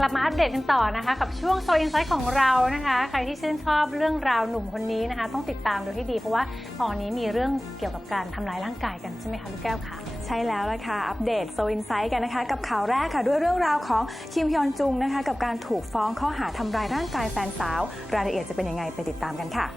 กลับมาอัปเดตกันต่อนะคะ กับช่วงโซอินไซต์ของเรานะคะ ใครที่ชื่นชอบเรื่องราวหนุ่มคนนี้นะคะ ต้องติดตามดูให้ดี เพราะว่าตอนนี้มีเรื่องเกี่ยวกับการทำร้ายร่างกายกัน ใช่ไหมคะลูกแก้วค่ะ ใช่แล้วละค่ะ อัปเดตโซอินไซต์กันนะคะ กับข่าวแรกค่ะ ด้วยเรื่องราวของคิมฮยอนจุงนะคะ กับการถูกฟ้องข้อหาทำร้ายร่างกายแฟนสาว รายละเอียดจะเป็นยังไงไปติดตามกันค่ะ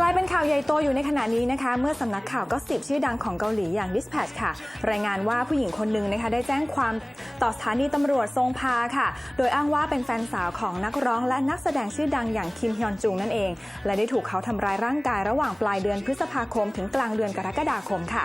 กลายเป็นข่าวใหญ่โตอยู่ในขณะนี้นะคะ เมื่อสำนักข่าวก็สิบชื่อดังของเกาหลีอย่าง Dispatch ค่ะ รายงานว่าผู้หญิงคนหนึ่งนะคะได้แจ้งความ ต่อสถานีตำรวจทรงพาค่ะ โดยอ้างว่าเป็นแฟนสาวของนักร้องและนักแสดงชื่อดังอย่างคิมฮยอนจุงนั่นเอง และได้ถูกเขาทำร้ายร่างกายระหว่างปลายเดือนพฤษภาคมถึงกลางเดือนกรกฎาคมค่ะ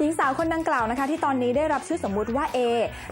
หญิงสาวคนดังกล่าวนะคะ ที่ตอนนี้ได้รับชื่อสมมุติว่า A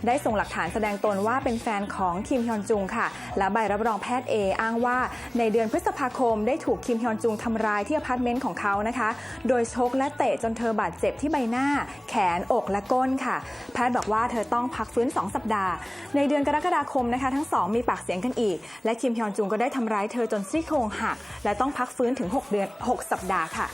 ได้ส่งหลักฐานแสดงตนว่าเป็นแฟนของคิมฮยอนจุงค่ะ และใบรับรองแพทย์ A อ้างว่า ในเดือนพฤษภาคมได้ถูกคิมฮยอนจุงทำร้ายที่อพาร์ตเมนต์ของเขานะคะ โดยชกและเตะจนเธอบาดเจ็บที่ใบหน้า แขนอกและก้นค่ะ แพทย์บอกว่าเธอต้องพักฟื้น 2 สัปดาห์ ในเดือนกรกฎาคมนะคะทั้งสองมีปากเสียงกันอีก และคิมฮยอนจุงก็ได้ทำร้ายเธอจนซี่โครงหักและต้องพักฟื้นถึง 6 เดือน 6 สัปดาห์ค่ะ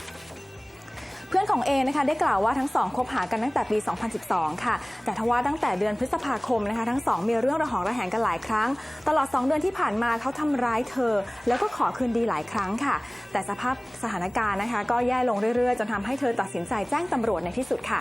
พื่อนของเอนะคะได้กล่าวว่าทั้งสองคบหากันตั้งแต่ปี 2012 ค่ะ แต่ทว่าตั้งแต่เดือนพฤษภาคมนะคะ ทั้งสองมีเรื่องระหองระแหงกันหลายครั้ง ตลอด 2 เดือนที่ผ่านมาเขาทำร้ายเธอ แล้วก็ขอคืนดีหลายครั้งค่ะ แต่สภาพสถานการณ์นะคะ ก็แย่ลงเรื่อยๆ จนทำให้เธอตัดสินใจแจ้งตำรวจในที่สุดค่ะ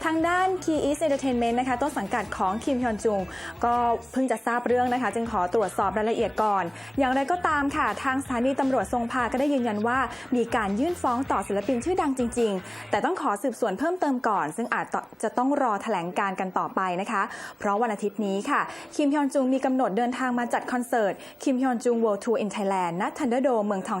ทางด้าน Key East Entertainment นะคะต้นสังกัดของคิมฮยอนจุง ก็เพิ่งจะทราบเรื่องนะคะ จึงขอตรวจสอบรายละเอียดก่อน อย่างไรก็ตามค่ะ ทางสถานีตำรวจทรงพาก็ได้ยืนยันว่า มีการยื่นฟ้องต่อศิลปินชื่อดังจริง ๆ แต่ต้องขอสืบสวนเพิ่มเติมก่อน ซึ่งอาจจะต้องรอแถลงการกันต่อไปนะคะ เพราะวันอาทิตย์นี้ค่ะ คิมฮยอนจุงมีกำหนดเดินทางมาจัดคอนเสิร์ตคิมฮยอนจุง World Tour in Thailand ณทันเดอร์โดเมืองทอง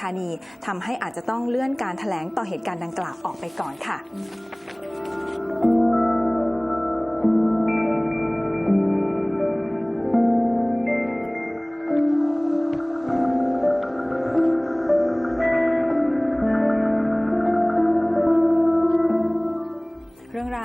ธานีทำให้อาจจะต้องเลื่อนการแถลงต่อเหตุการณ์ดังกล่าวออกไปก่อนค่ะ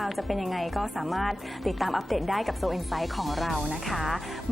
าวจะเป็นยังไงก็สามารถติดตามอัปเดตได้กับโซ i n นไซ h ์ของเรานะคะ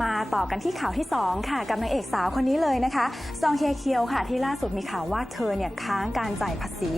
มาต่อกันที่ข่าวที่ 2 ค่ะ กับนางเอกสาวคนนี้เลยนะคะ ซองเฮเคียวค่ะ ที่ล่าสุดมีข่าวว่าเธอเนี่ยค้างการจ่ายภาษี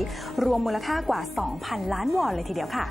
รวมมูลค่ากว่า 2,000 ล้านวอนเลยทีเดียวค่ะ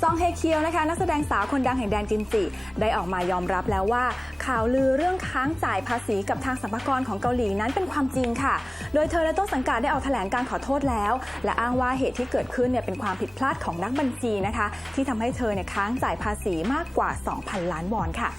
ซองเฮเคียวนะคะนักแสดงสาวคนดังแห่งแดนกินจิได้ออกมายอมรับแล้วว่า ข่าวลือเรื่องค้างจ่ายภาษีกับทางสรรพากรของเกาหลีนั้นเป็นความจริงค่ะ โดยเธอและต้นสังกัดได้ออกแถลงการขอโทษแล้ว และอ้างว่าเหตุที่เกิดขึ้นเนี่ยเป็นความผิดพลาดของนักบัญชีนะคะ ที่ทำให้เธอเนี่ยค้างจ่ายภาษีมากกว่า 2,000 ล้านวอนค่ะ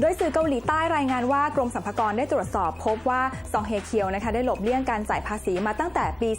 โดยสื่อเกาหลีใต้รายงานว่ากรมสรรพากรได้ตรวจสอบพบว่าซองเฮเคียวนะคะได้หลบเลี่ยงการจ่ายภาษีมาตั้งแต่ปี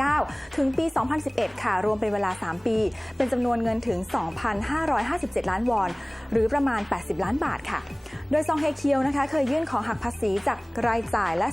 2009 ถึงปี 2011 ค่ะ รวมเป็นเวลา 3 ปี เป็นจำนวนเงินถึง 2,557 ล้านวอน หรือประมาณ 80 ล้านบาทค่ะ โดยซองเฮเคียวนะคะ เคยยื่นขอหักภาษีจากรายจ่ายและ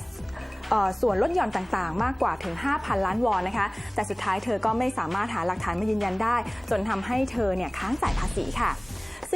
ส่วนลดหย่อนต่างๆ มากกว่าถึง 5,000 ล้านวอนนะคะ แต่สุดท้ายเธอก็ไม่สามารถหาหลักฐานมายืนยันได้ จนทำให้เธอเนี่ยค้างจ่ายภาษีค่ะ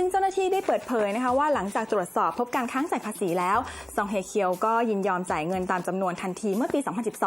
ซึ่งเจ้าหน้าที่ได้เปิดเผยนะคะว่าหลังจากตรวจสอบพบการค้างจ่ายภาษีแล้วซองเฮเคียวก็ยินยอมจ่ายเงินตามจำนวนทันทีเมื่อปี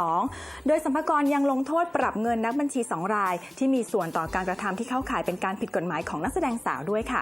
2012 โดยสัมภากรยังลงโทษปรับเงินนักบัญชี 2 ราย ที่มีส่วนต่อการกระทำที่เข้าข่ายเป็นการผิดกฎหมายของนักแสดงสาวด้วยค่ะ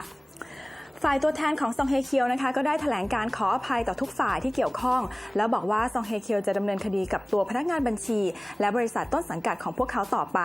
ฝ่ายตัวแทนของซองเฮเคียวนะคะก็ได้แถลงการขออภัยต่อทุกฝ่ายที่เกี่ยวข้อง แล้วบอกว่าซองเฮเคียวจะดำเนินคดีกับตัวพนักงานบัญชี และบริษัทต้นสังกัดของพวกเขาต่อไป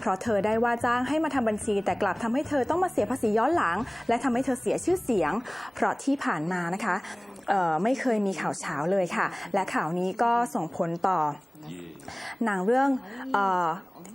เพราะเธอได้ว่าจ้างให้มาทำบัญชี แต่กลับทำให้เธอต้องมาเสียภาษีย้อนหลัง และทำให้เธอเสียชื่อเสียง เพราะที่ผ่านมานะคะไม่เคยมีข่าวเช้าเลยค่ะ และข่าวนี้ก็ส่งผลต่อหนังเรื่องอ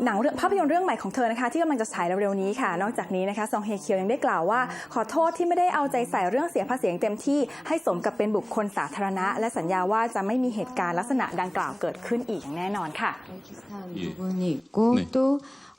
หนังเรื่องภาพยนตร์เรื่องใหม่ของเธอนะคะ ที่กำลังจะฉายเร็วๆนี้ค่ะ นอกจากนี้นะคะซองเฮเคียวยังได้กล่าวว่า ขอโทษที่ไม่ได้เอาใจใส่เรื่องเสียภาษีอย่างเต็มที่ให้สมกับเป็นบุคคลสาธารณะ และสัญญาว่าจะไม่มีเหตุการณ์ลักษณะดังกล่าวเกิดขึ้นอีกอย่างแน่นอนค่ะ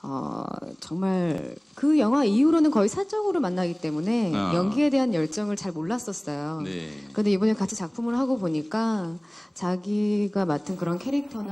비슷한 예. 부분이 있고 네. 또 어, 정말 그 영화 이후로는 거의 사적으로 만나기 때문에 아. 연기에 대한 열정을 잘 몰랐었어요. 네. 근데 이번에 같이 작품을 하고 보니까 자기가 맡은 그런 캐릭터나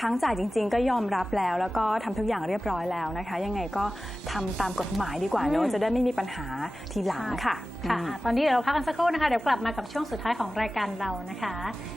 ค้างจ่ายจริง ๆ ก็ยอมรับแล้ว แล้วก็ทำทุกอย่างเรียบร้อยแล้วนะคะ ยังไงก็ทำตามกฎหมายดีกว่าเนอะจะได้ไม่มีปัญหาทีหลังค่ะ ค่ะ อืม ตอนนี้เดี๋ยวเราพักกันสักครู่นะคะ เดี๋ยวกลับมากับช่วงสุดท้ายของรายการเรานะคะ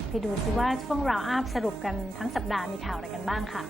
ไปดูซิว่าช่วงราวอัพสรุปกันทั้งสัปดาห์มีข่าวอะไรกันบ้างค่ะ